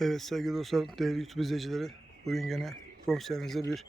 Evet sevgili dostlar, değerli YouTube izleyicileri. Bugün gene komiserimize bir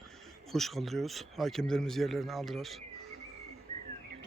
kuş kaldırıyoruz. Hakemlerimiz yerlerini aldılar.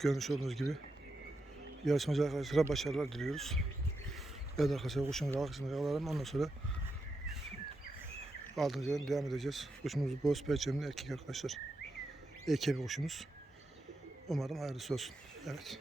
Görmüş olduğunuz gibi. Yarışmacı arkadaşlara başarılar diliyoruz. Evet arkadaşlar kuşumuzu arkasını alalım. Ondan sonra aldığımız yerden devam edeceğiz. Kuşumuz boz perçemli erkek arkadaşlar. Eke bir kuşumuz. Umarım hayırlısı olsun. Evet.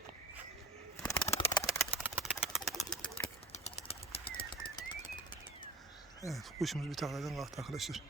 Evet, kuşumuz bir takladan kalktı arkadaşlar.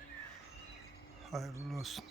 Hayırlı olsun.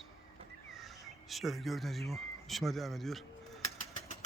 Şöyle gördüğünüz gibi uçma devam ediyor.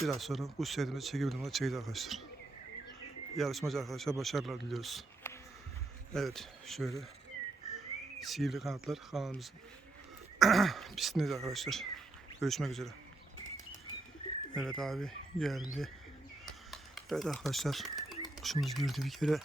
Biraz sonra kuş setimizi çekebildiğim kadar çekeceğiz arkadaşlar. Yarışmacı arkadaşlar başarılar diliyoruz. Evet, şöyle sihirli kanatlar kanalımızın pistindeyiz arkadaşlar. Görüşmek üzere. Evet abi geldi. Evet arkadaşlar kuşumuz girdi bir kere.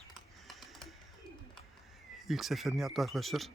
İlk seferini yaptı arkadaşlar.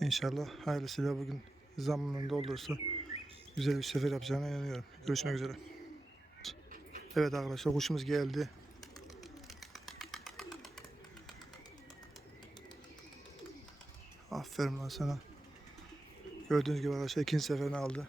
İnşallah hayırlısıyla bugün zamanında olursa güzel bir sefer yapacağına inanıyorum. Görüşmek üzere. Evet arkadaşlar kuşumuz geldi. Aferin lan sana. Gördüğünüz gibi arkadaşlar ikinci seferini aldı.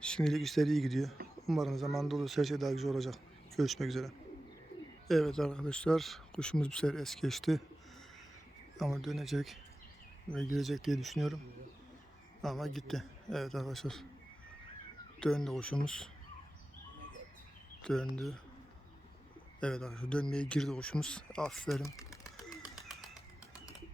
Şimdilik işleri iyi gidiyor. Umarım zamanında olursa her şey daha güzel olacak. Görüşmek üzere. Evet arkadaşlar kuşumuz bu sefer es geçti. Ama dönecek ve girecek diye düşünüyorum. Ama gitti. Evet arkadaşlar. Döndü kuşumuz. Döndü. Evet arkadaşlar dönmeye girdi kuşumuz. Aferin.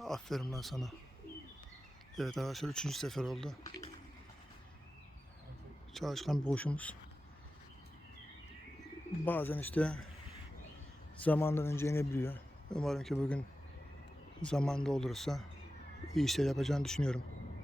Aferin lan sana. Evet arkadaşlar üçüncü sefer oldu. Çalışkan bir kuşumuz. Bazen işte zamandan önce inebiliyor. Umarım ki bugün zamanda olursa iyi işler yapacağını düşünüyorum.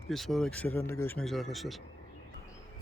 Bir sonraki seferinde görüşmek üzere arkadaşlar.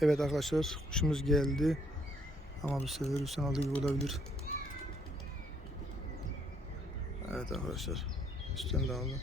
Evet arkadaşlar kuşumuz geldi. Ama bu sefer üstten aldığı gibi olabilir. Evet arkadaşlar. Üstten de aldı.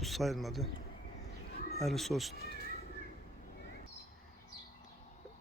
Bu sayılmadı. Hayırlısı olsun.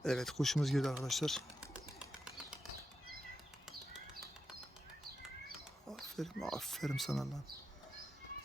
Evet kuşumuz girdi arkadaşlar. Aferin, aferin sana lan.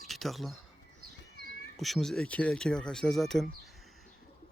İki takla. Kuşumuz eke erkek arkadaşlar. Zaten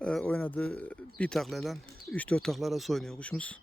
e, oynadığı bir taklayla 3-4 takla arası oynuyor kuşumuz.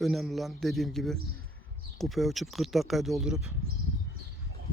Önemli olan dediğim gibi kupaya uçup 40 dakikayı doldurup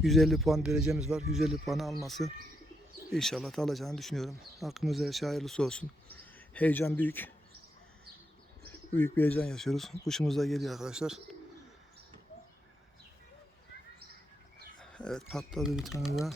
150 puan derecemiz var. 150 puanı alması inşallah alacağını düşünüyorum. Hakkımızda şey hayırlısı olsun. Heyecan büyük. Büyük bir heyecan yaşıyoruz. Kuşumuz da geliyor arkadaşlar. Evet patladı bir tane daha.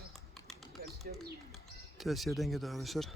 Ters yerden geldi arkadaşlar.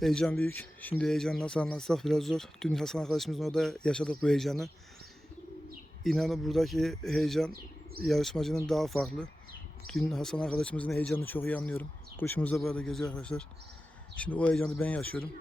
Heyecan büyük. Şimdi heyecan nasıl anlatsak biraz zor. Dün Hasan arkadaşımızla orada yaşadık bu heyecanı. İnanın buradaki heyecan yarışmacının daha farklı. Dün Hasan arkadaşımızın heyecanını çok iyi anlıyorum. Kuşumuz da burada geziyor arkadaşlar. Şimdi o heyecanı ben yaşıyorum.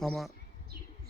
Ama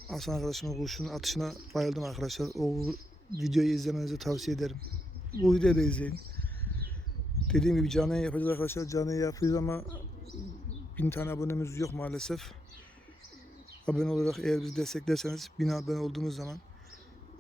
Hasan arkadaşımın kuşun atışına bayıldım arkadaşlar. O videoyu izlemenizi tavsiye ederim. Bu videoyu da izleyin. Dediğim gibi canlı yapacağız arkadaşlar. Canlı yapıyoruz ama bin tane abonemiz yok maalesef. Abone olarak eğer bizi desteklerseniz bin abone olduğumuz zaman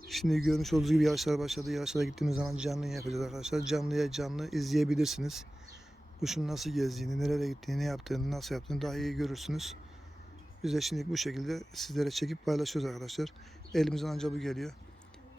Şimdi görmüş olduğunuz gibi yarışlar başladı. Yarışlara gittiğimiz zaman canlı yapacağız arkadaşlar. Canlıya canlı izleyebilirsiniz. Kuşun nasıl gezdiğini, nereye gittiğini, ne yaptığını, nasıl yaptığını daha iyi görürsünüz. Biz de şimdi bu şekilde sizlere çekip paylaşıyoruz arkadaşlar. Elimizden ancak bu geliyor.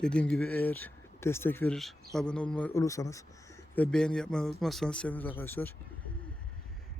Dediğim gibi eğer destek verir, abone olursanız ve beğeni yapmayı unutmazsanız seviniriz arkadaşlar.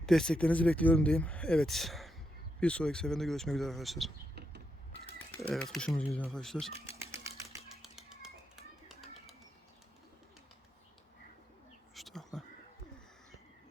Desteklerinizi bekliyorum diyeyim. Evet. Bir sonraki seferinde görüşmek üzere arkadaşlar. Evet kuşumuz güzel arkadaşlar. İşte.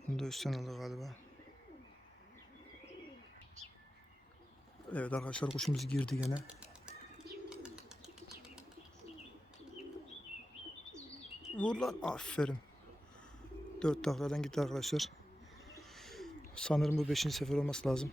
Bunu da üstten aldı galiba. Evet arkadaşlar kuşumuz girdi gene. Vur lan. Aferin. Dört takladan gitti arkadaşlar. Sanırım bu beşinci sefer olması lazım.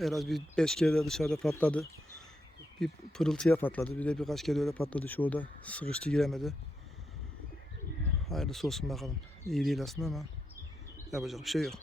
En az bir beş kere de dışarıda patladı. Bir pırıltıya patladı. Bir de birkaç kere öyle patladı şurada. Sıkıştı giremedi. Hayırlısı olsun bakalım. İyi değil aslında ama yapacak bir şey yok.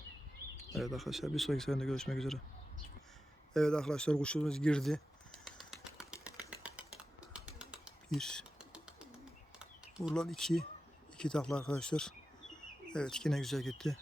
Evet arkadaşlar bir sonraki seferinde görüşmek üzere. Evet arkadaşlar kuşumuz girdi. Bir. Vurulan iki. iki takla arkadaşlar. Evet yine güzel gitti.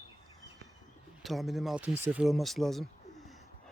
Tahminim 6. sefer olması lazım.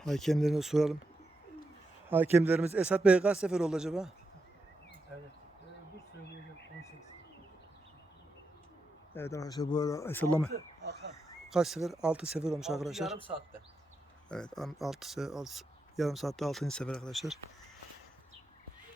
Hakemlerine soralım. Hakemlerimiz Esat Bey kaç sefer oldu acaba? Evet. Ee, bu söyleyecek 18. Evet arkadaşlar bu arada Esallama. Kaç sefer? 6 sefer olmuş Altı arkadaşlar. Yarım saatte. Evet 6 sefer, altı- yarım saatte 6. sefer arkadaşlar.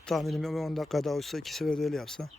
Tahminim 10 dakika daha uçsa 2 sefer de öyle yapsa.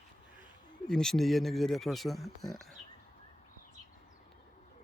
İnişinde yerini güzel yaparsa e,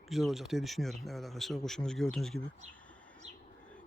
güzel olacak diye düşünüyorum. Evet arkadaşlar kuşumuz gördüğünüz gibi.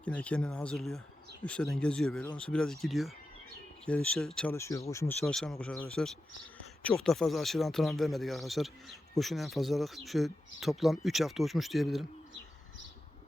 Yine kendini hazırlıyor. Üstten geziyor böyle. Ondan sonra biraz gidiyor. Gelişe çalışıyor. Kuşumuz çalışan bir kuş arkadaşlar. Çok da fazla aşırı antrenman vermedik arkadaşlar. Kuşun en fazla şöyle toplam 3 hafta uçmuş diyebilirim.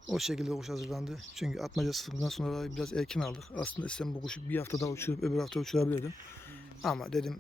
O şekilde kuş hazırlandı. Çünkü atmaca sıkıntıdan sonra biraz erken aldık. Aslında istem bu kuşu bir hafta daha uçurup öbür hafta uçurabilirdim. Ama dedim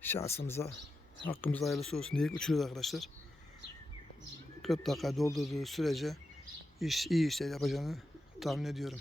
şansımıza hakkımıza hayırlısı olsun diye uçuruyoruz arkadaşlar. 40 dakika doldurduğu sürece iş iyi işler yapacağını tahmin ediyorum.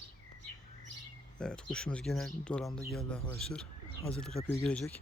Evet kuşumuz gene dolandı geldi arkadaşlar. Hazırlık yapıyor gelecek.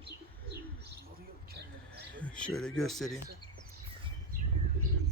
Şöyle göstereyim.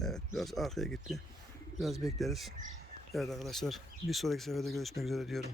Evet biraz arkaya gitti. Biraz bekleriz. Evet arkadaşlar bir sonraki seferde görüşmek üzere diyorum.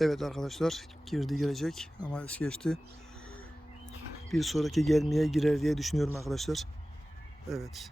Evet arkadaşlar girdi gelecek ama es geçti. Bir sonraki gelmeye girer diye düşünüyorum arkadaşlar. Evet.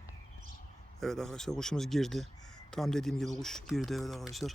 Evet arkadaşlar kuşumuz girdi. Tam dediğim gibi kuş girdi evet arkadaşlar.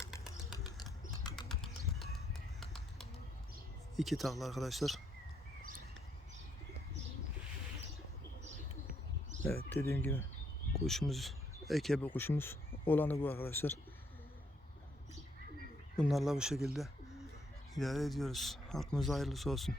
İki takla arkadaşlar. Evet dediğim gibi kuşumuz ekebe kuşumuz olanı bu arkadaşlar. Bunlarla bu şekilde idare ediyoruz. Hakkınız hayırlısı olsun.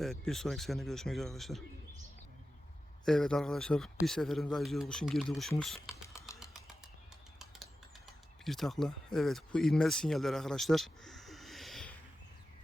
Evet bir sonraki sene görüşmek üzere arkadaşlar. Evet arkadaşlar bir seferinde daha izliyoruz kuşun girdi kuşumuz. Bir takla. Evet bu inmez sinyaller arkadaşlar.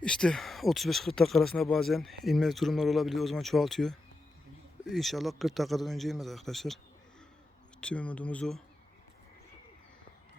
İşte 35-40 dakika arasında bazen inmez durumlar olabiliyor. O zaman çoğaltıyor. İnşallah 40 dakikadan önce inmez arkadaşlar. Tüm umudumuz o.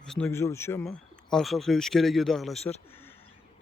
Aslında güzel uçuyor ama arka arkaya 3 kere girdi arkadaşlar.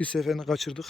Bir seferini kaçırdık.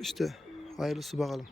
İşte hayırlısı bakalım.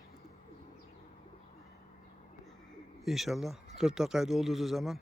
İnşallah 40 dakikayı doldurduğu zaman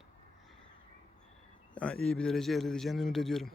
yani iyi bir derece elde edeceğini ümit ediyorum.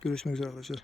Görüşmek üzere arkadaşlar.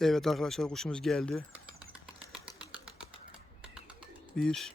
Evet arkadaşlar kuşumuz geldi. Bir,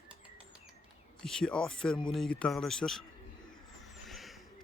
iki, aferin bunu iyi gitti arkadaşlar.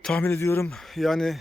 Tahmin ediyorum yani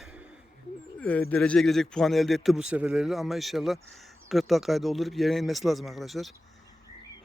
e, dereceye girecek puan elde etti bu seferlerle ama inşallah 40 dakikayı doldurup yerine inmesi lazım arkadaşlar.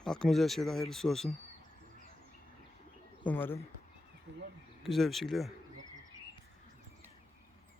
Hakkımızda her şeyde hayırlısı olsun. Umarım güzel bir şekilde.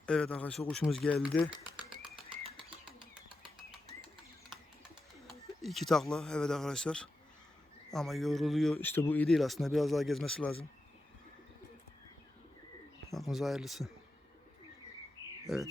Evet arkadaşlar kuşumuz geldi. İki takla evet arkadaşlar. Ama yoruluyor. İşte bu iyi değil aslında. Biraz daha gezmesi lazım. Hakkımıza hayırlısı. Evet.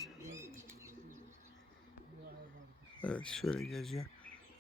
Evet şöyle geziyor.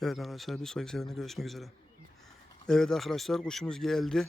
Evet arkadaşlar bir sonraki seferinde görüşmek üzere. Evet arkadaşlar kuşumuz geldi.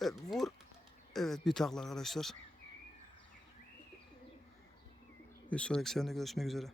Evet, vur. Evet bir takla arkadaşlar. Bir sonraki seferinde görüşmek üzere.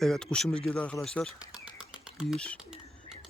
Evet kuşumuz girdi arkadaşlar. Bir,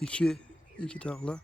iki, iki takla.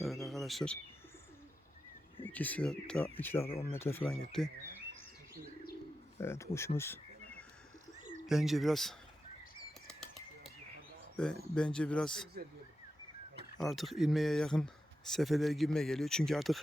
Evet arkadaşlar. İkisi de iki takla 10 metre falan gitti. Evet kuşumuz bence biraz be- bence biraz artık inmeye yakın seferlere girmeye geliyor. Çünkü artık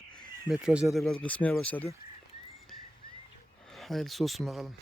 metrajlar da biraz kısmaya başladı. Hayırlısı olsun bakalım.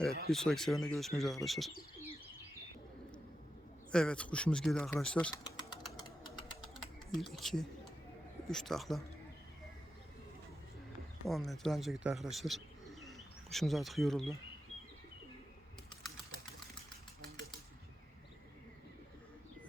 Evet bir sonraki seferinde görüşmek üzere arkadaşlar. Evet kuşumuz geldi arkadaşlar. 1, 2, 3 takla. 10 metre önce gitti arkadaşlar. Kuşumuz artık yoruldu.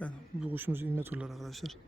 Evet, bu kuşumuz inme turları arkadaşlar.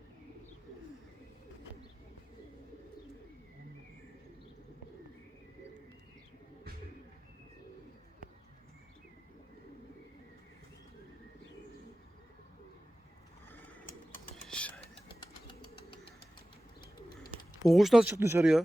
Kuş nasıl çıktı dışarıya? He?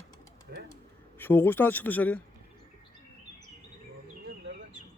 Şu kuş nasıl çıktı dışarıya? Ulan bilmiyorum nereden çıktı.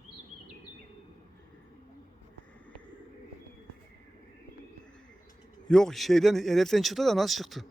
Yok şeyden hedeften çıktı da nasıl çıktı?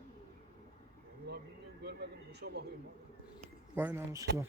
Vallahi bilmiyorum görmedim kuşa bakıyorum. Vay namuslar.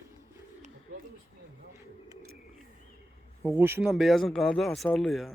O kuşundan beyazın kanadı hasarlı ya.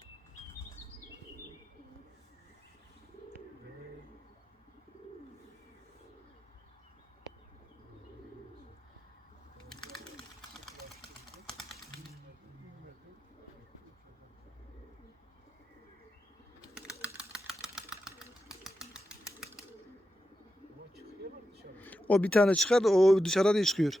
O bir tane çıkar da o dışarıda değil çıkıyor.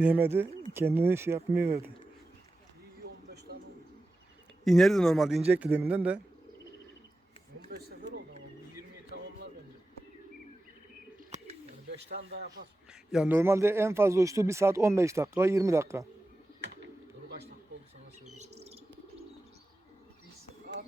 İnemedi. Kendini şey yapmaya verdi. İyi iyi 15 tane oldu. İnerdi normalde inecekti deminden de. 15 sefer oldu ama bu 20'yi tamamlar bence. Yani 5 tane daha yapar. Ya normalde en fazla uçtuğu 1 saat 15 dakika 20 dakika. Dur kaç dakika oldu sana söyleyeyim. 1 saat.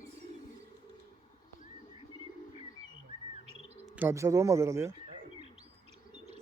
Daha 1 saat olmadı herhalde ya.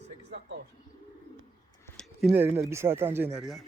8 dakika var. İner iner 1 saat anca iner ya.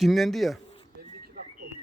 Dinlendi ya. 52 dakika oldu.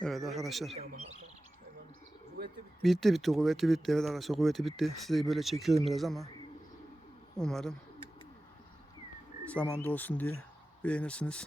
Evet arkadaşlar. Bitti. Bitti kuvveti bitti. Evet arkadaşlar kuvveti bitti. Size böyle çekiyorum biraz ama umarım zamanda olsun diye beğenirsiniz.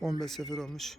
...15 sefer olmuş.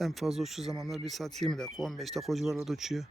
En fazla uçtuğu zamanlar 1 saat 20 dakika, 15 dakika o uçuyor.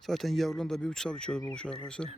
Zaten yavruluğun da bir uç saat uçuyordu bu kuş arkadaşlar.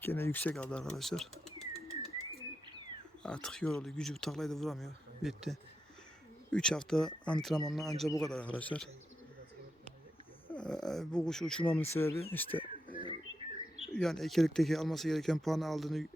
Gene yüksek aldı arkadaşlar. Artık yoruldu. Gücü taklayı da vuramıyor. Bitti. 3 hafta antrenmanla ancak bu kadar arkadaşlar. Ee, Bu kuşu uçurmamın sebebi işte e, yani ekelikteki alması gereken puanı aldığını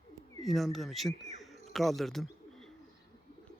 inandığım için kaldırdım.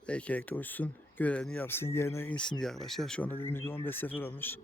Ekelikte uçsun, görevini yapsın, yerine insin diye arkadaşlar. Şu anda dediğim gibi 15 sefer olmuş.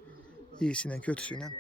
İyisiyle kötüsüyle.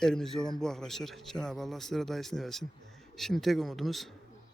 Elimizde olan bu arkadaşlar. Cenab-ı Allah sizlere dayısını versin. Şimdi tek umudumuz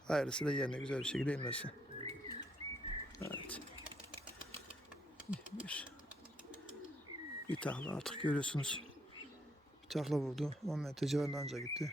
hayırlısı da yerine güzel bir şekilde inmesi. Evet. Bir. Bir takla artık görüyorsunuz. Bir takla vurdu. 10 metre civarında anca gitti.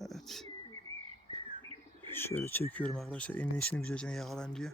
Evet. Şöyle çekiyorum arkadaşlar. İnişini güzelce yakalayayım diye.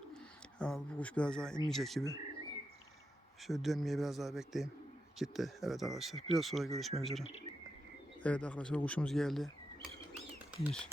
Ama bu kuş biraz daha inmeyecek gibi. Şöyle dönmeye biraz daha bekleyeyim. Gitti. Evet arkadaşlar. Biraz sonra görüşmek üzere. Evet arkadaşlar kuşumuz geldi. Bir.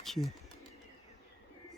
iki,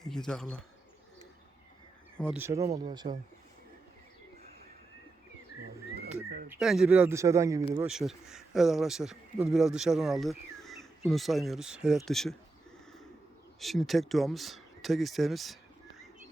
iki takla. Ama dışarı olmadı aşağı. Bence biraz dışarıdan gibiydi. Boş ver. Evet arkadaşlar. Bunu biraz dışarıdan aldı. Bunu saymıyoruz. Hedef dışı. Şimdi tek duamız, tek isteğimiz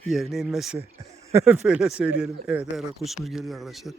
yerine inmesi. Böyle söyleyelim. Evet, evet kuşumuz geliyor arkadaşlar.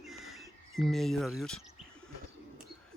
İnmeye yer arıyor.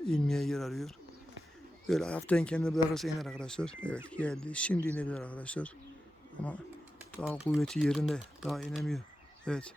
İnmeye yer arıyor. Böyle hafiften kendini bırakırsa iner arkadaşlar. Evet geldi. Şimdi inebilir arkadaşlar. Ama daha kuvveti yerinde. Daha inemiyor. Evet.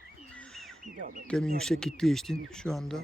Demin yüksek gittiği için şu anda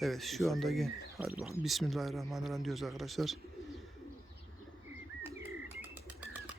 evet şu anda gel. Hadi bakalım. Bismillahirrahmanirrahim diyoruz arkadaşlar.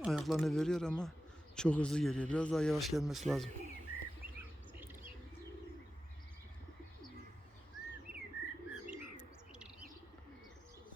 ayaklarını veriyor ama çok hızlı geliyor. Biraz daha yavaş gelmesi lazım.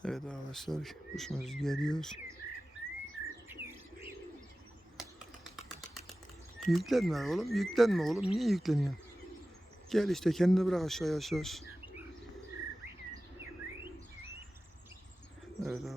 Evet arkadaşlar kuşumuz geliyor. Yüklenme oğlum, yüklenme oğlum. Niye yükleniyorsun? Gel işte kendini bırak aşağı yavaş yavaş.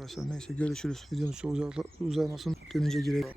Arkadaşlar neyse görüşürüz. Videomuz çok uzamasın. Dönünce girelim.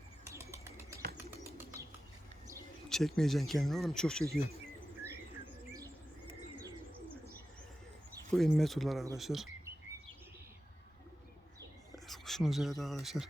Çekmeyeceksin kendini oğlum çok çekiyor. Bu inme turlar arkadaşlar. Evet, kuşumuz evet arkadaşlar.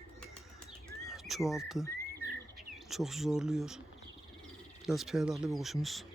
Çoğalttı. Çok zorluyor. Biraz pedahlı bir kuşumuz.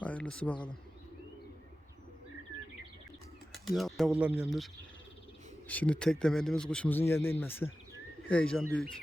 Hayırlısı bakalım. Ya ne kullanmıyorumdur. Şimdi tek temelimiz kuşumuzun yerine inmesi. Heyecan büyük.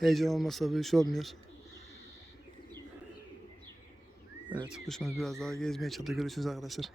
Heyecan olmazsa bu iş olmuyor. Evet kuşumuz biraz daha gezmeye çalıştı. Görüşürüz arkadaşlar.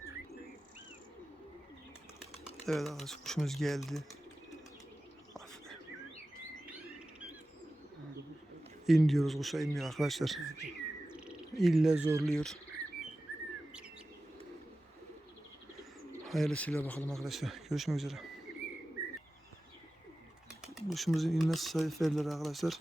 Evet arkadaşlar kuşumuz geldi. İn diyoruz kuşa inmiyor arkadaşlar. İlle zorluyor. Hayırlısıyla bakalım arkadaşlar. Görüşmek üzere. Kuşumuzun inme sayfeleri arkadaşlar.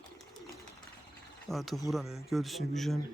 Artık vuramıyor. Gördüğünüz gücün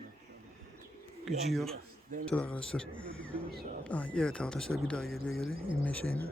gücü yok. Evet arkadaşlar. Aa, evet arkadaşlar bir daha geliyor geri inme şeyine.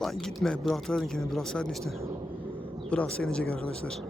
Lan gitme bıraktıraydın kendini bıraksaydın işte. Bıraksa inecek arkadaşlar.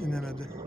İnemedi.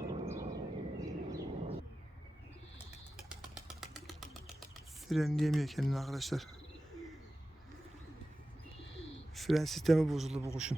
Frenleyemiyor kendini arkadaşlar. Fren sistemi bozuldu bu kuşun.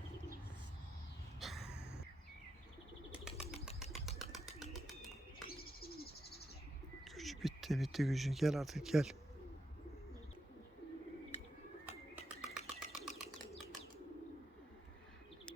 Gücü bitti bitti gücü. Gel artık gel.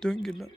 Dön gir lan.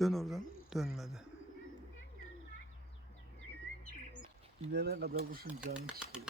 Dön oradan. Dönmedi. İnene kadar kuşun canı çıkıyor.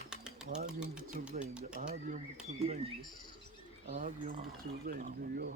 Aha diyorum bu turda indi. Aha diyorum bu turda indi. Aha diyorum bu turda indi. Yok.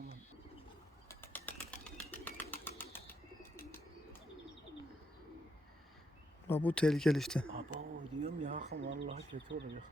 Bak bu tehlikeli işte. Aba o diyorum ya Hakan vallahi kötü olacak.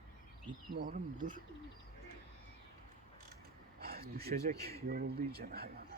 Gitme oğlum dur. Düşecek. Yoruldu iyice hayvan.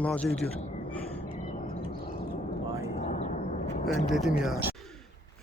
Vallahi acı gidiyor. Vay. Ben dedim ya.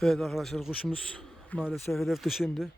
Evet arkadaşlar kuşumuz maalesef hedef dışıydı.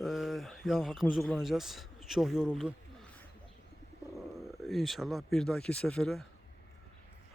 Ee, yan hakkımızı kullanacağız. Çok yoruldu. Ee, İnşallah bir dahaki sefere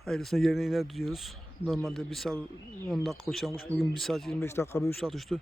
hayırlısına yerine iner diyoruz. Normalde bir saat 10 dakika uçan kuş bugün 1 saat 25 dakika bir 3 saat uçtu.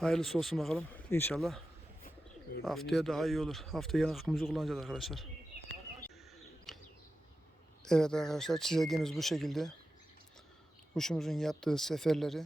Hayırlısı olsun bakalım. İnşallah haftaya daha iyi olur. Haftaya yan hakkımızı kullanacağız arkadaşlar. Evet arkadaşlar çizelgemiz bu şekilde. Kuşumuzun yaptığı seferleri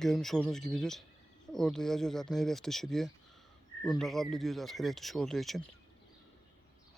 görmüş olduğunuz gibidir. Orada yazıyor zaten hedef dışı diye. Bunu da kabul ediyoruz artık hedef dışı olduğu için.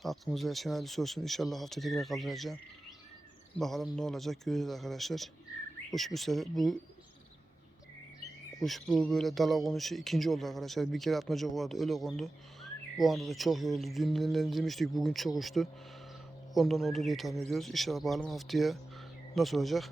Hakkımızda yaşayan hayırlısı olsun. İnşallah hafta tekrar kaldıracağım. Bakalım ne olacak göreceğiz arkadaşlar. Kuş bu sefer bu kuş bu böyle dala konuşu ikinci oldu arkadaşlar. Bir kere atmaca vardı öyle kondu. Bu anda da çok yoruldu. Dün dinlendirmiştik bugün çok uçtu. Ondan oldu diye tahmin ediyoruz. İnşallah bakalım haftaya nasıl olacak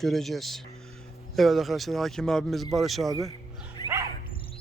göreceğiz. Evet arkadaşlar hakim abimiz Barış abi.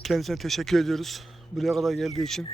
Kendisine teşekkür ediyoruz. Buraya kadar geldiği için.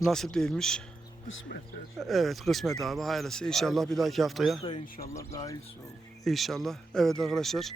Nasip değilmiş. Kısmet. Evet kısmet abi hayırlısı. İnşallah bir dahaki haftaya. Hafta inşallah daha iyisi olur. İnşallah. Evet arkadaşlar.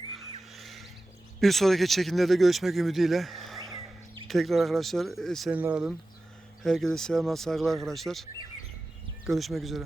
Bir sonraki çekimlerde görüşmek ümidiyle. Tekrar arkadaşlar esenler alın. Herkese selamlar, saygılar arkadaşlar. Görüşmek üzere.